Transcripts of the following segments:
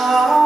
Ah.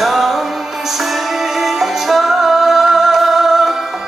江水长，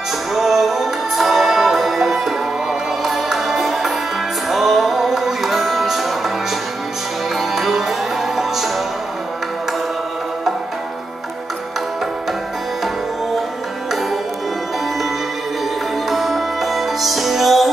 秋草黄，草原上琴声悠扬。想。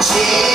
Jesus.